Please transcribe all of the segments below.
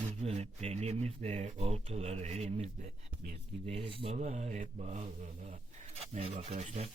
Uzun elimizde, oltalar elimizde. Biz gideriz balığa hep balığa. Merhaba arkadaşlar.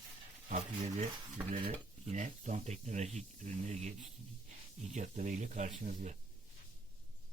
Hafize'de sizlere yine son teknolojik ürünleri geliştirdik. icatlarıyla karşınızda.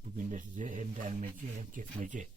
Bugün de size hem delmeci hem kesmeci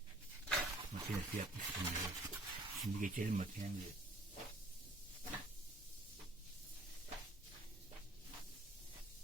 makinesi yapmıştım diyor. Şimdi geçelim makinemize.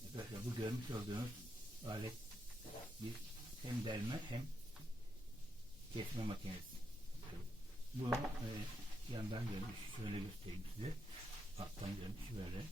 Arkadaşlar bu görmüş olduğunuz alet bir hem delme hem kesme makinesi. Bunu e, yandan görmüş. Şöyle göstereyim size. Alttan görmüş böyle.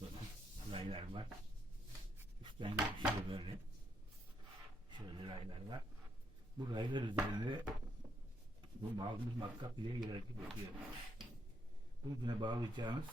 Bakın raylar var. Üstten görmüş de böyle. Şöyle raylar var. Bu raylar üzerinde bu aldığımız matkap ileri geri hareket ediyor. Buna bağlayacağınız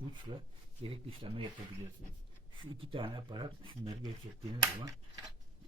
uçla gerekli işlemleri yapabiliyorsunuz. Şu iki tane aparat şunları gevşettiğiniz zaman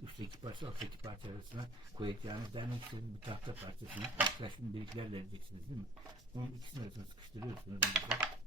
üstteki parça alttaki parça arasına koyacağınız dermek istediğiniz bir tahta parçasını mesela şimdi delikler vereceksiniz değil mi? Onun ikisinin arasına sıkıştırıyorsunuz. Burada.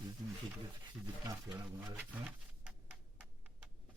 Düzgün bir şekilde sıkıştırdıktan sonra bunun arasına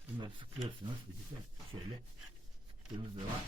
bunları sıkıyorsunuz. Bir güzel şöyle sıktığınız zaman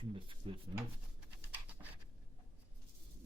şunu da sıkıyorsunuz.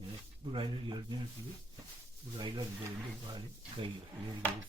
Evet, bu rayları gördüğünüz gibi bu raylar üzerinde alet kayıyor.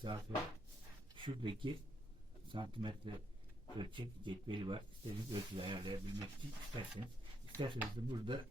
Sağa sola. Şuradaki santimetre ölçek cetveli var. İstediğiniz ölçüyü ayarlayabilmek için isterseniz. İsterseniz de burada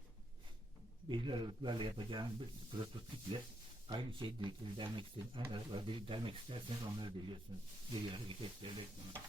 belirli aralıklarla yapacağınız bir prototiple aynı şey delikleri delmek istediğiniz, aynı aralıklarla delik delmek isterseniz onları deliyorsunuz. Geri hareket ettirerek bunu.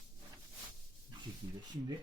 Bu şekilde. Şimdi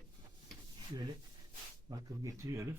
şöyle bakım getiriyoruz.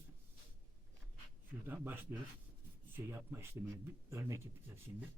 Şuradan başlıyoruz. Şey yapma işlemini bir örnek yapacağız şimdi.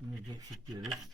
Bunu gevşetiyoruz.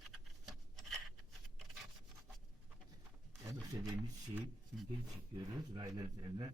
Yanlış dediğimiz şeyi geri çekiyoruz raylar üzerinden.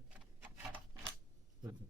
Bakın.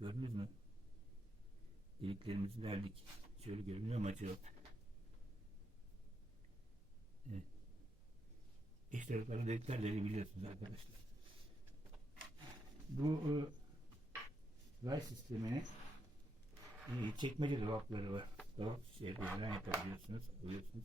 Gördünüz mü? Deliklerimizi verdik. Şöyle görünüyor mu acaba? Evet. İç tarafları deliklerleri biliyorsunuz arkadaşlar. Bu e, ray sistemini e, çekmece dolapları var. Dolap şey böyle yapabiliyorsunuz. Alıyorsunuz.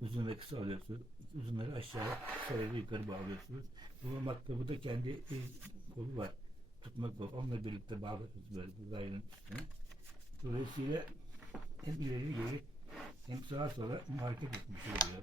Uzun ve kısa alıyorsunuz. Uzunları aşağı, kısaları yukarı bağlıyorsunuz. Bu matkabı da kendi e, kolu var. Tutmak kolu. Onunla birlikte böyle bu rayın üstüne. Dolayısıyla hem ileri geri hem sağa sola hareket etmiş oluyor.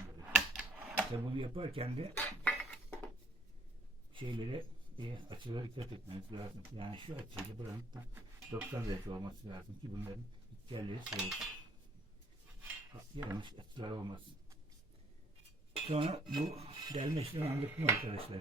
İşte bunu yaparken de şeylere e, açılara dikkat etmeniz lazım. Yani şu açıyla buranın tam 90 derece olması lazım ki bunların yerleri olsun. yanlış açılar olmasın. Sonra bu delme işlemi anlattım arkadaşlar.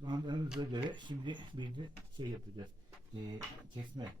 Kullandığınıza göre şimdi bir de şey yapacağız. E, kesme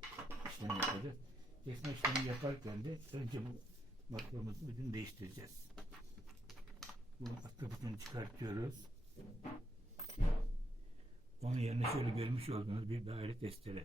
işlemi yapacağız. Kesme işlemi yaparken de önce bu makromumuzu bütün değiştireceğiz. Bu makromunu çıkartıyoruz. Onun yerine şöyle görmüş olduğunuz bir daire testere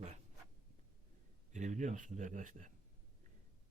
var. Görebiliyor musunuz arkadaşlar?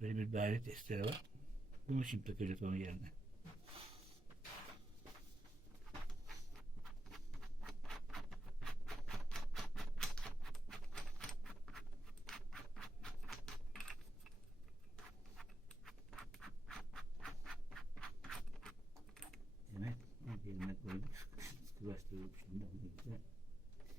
Böyle bir daire testere var. Bunu şimdi takacağız onun yerine.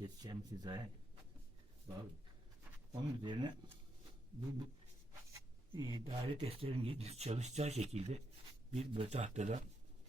Şöyle keseceğimiz hizaya. Onun üzerine bu, bu e, daire testlerin çalışacağı şekilde bir böyle tahtadan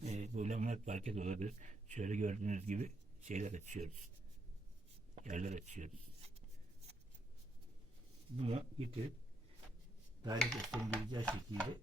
e, böyle laminat parket olabilir. Şöyle gördüğünüz gibi şeyler açıyoruz. Yerler açıyoruz. Bunu getirip daire testlerin gireceği şekilde?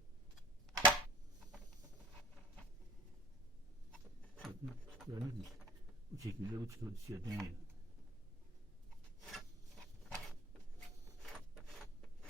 Bu şekilde bu çalışıyor dönüyor.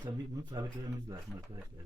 Tabii bunu sabitlememiz lazım arkadaşlar.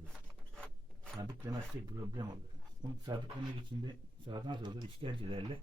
Sabitlemezsek şey, problem olur. Bunu sabitlemek için de sağdan sola işkencelerle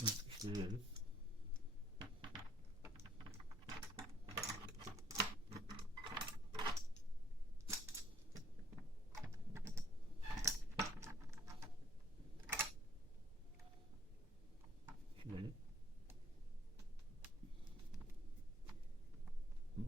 bunu sıkıştırıyoruz. Şöyle.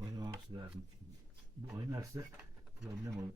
Oynaması lazım çünkü. Bu oynarsa problem olur.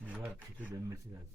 Ne var? Kötü dönmesi lazım.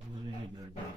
Bunu yine gördünüz.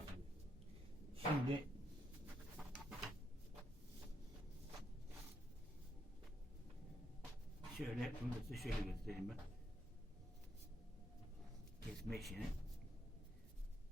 Şimdi şöyle bunu da size şöyle göstereyim ben. Kesme işini.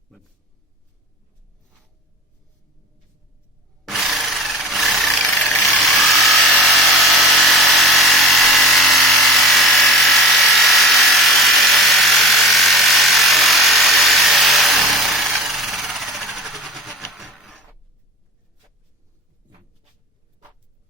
Bak.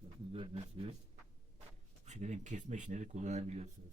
Bakın gördüğünüz gibi şekilde kesme işini de kullanabiliyorsunuz.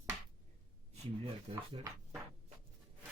Şimdi arkadaşlar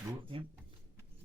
bu hem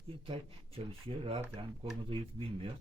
yeter çalışıyor rahat yani kolumuza yük bilmiyor.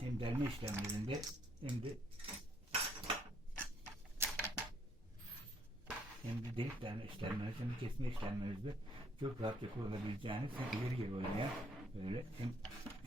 Hem delme işlemlerinde hem de hem de delik delme işlemlerinde hem de kesme işlemlerinizde çok rahatça kullanabileceğiniz hem ileri geri oynayan böyle hem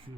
şu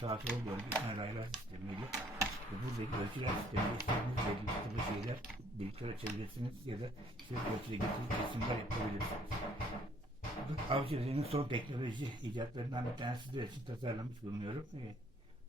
sola doğru giden raylar sistemiyle buradaki ölçüler sistemiyle istediğiniz belli bir şeyler delikler açabilirsiniz ya da siz ölçüde getirip kesimler yapabilirsiniz. Avcıların son teknoloji icatlarından bir tanesi sizler için tasarlamış bulunuyorum. Ee,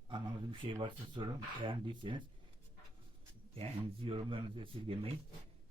anlamadığım bir şey varsa sorun. Beğendiyseniz beğeninizi yorumlarınızı esirgemeyin.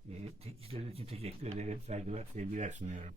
Ee, te- için teşekkür ederim. Saygılar, sevgiler sunuyorum.